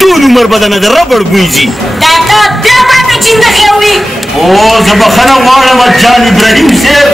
ټول عمر به دنه د ربړ بوی ځي دا تا بیا ماته چینده خیوي او زه بخنه غواړم جان ابراهیم صاحب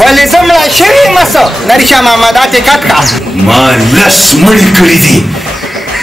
ولې زه مړه شوی مسو نریشا ماما دا ټیکټ کا ما لس مړي کړي دي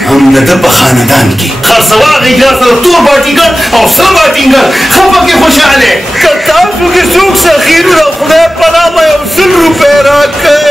هم د ده په خاندان کې. خرڅوه هغه اجلاس ته د تور باټي ګر او سره باټي ګر ښه پکې خوشحاله. که تاسو کې څوک سخي نو د خدای په نامه یو سل روپۍ راکړئ.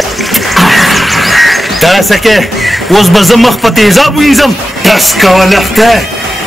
داسې کې اوس به زه مخ په تیزابو اینځم. ټس کوه لښته.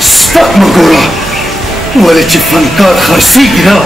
سپک مه ګوره ولې چې فنکار خرڅېږي نه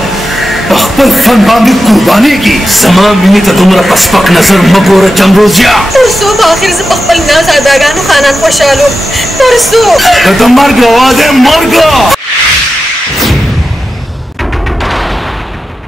په خپل فن باندې قربانېږي. زما مینې ته دومره په سپک نظر مه ګوره جمروزیه. تر څو په اخر زه په خپل ناز اداګانو خانان خوشالوم تر څو. که ته مرګ روا دی مرګ.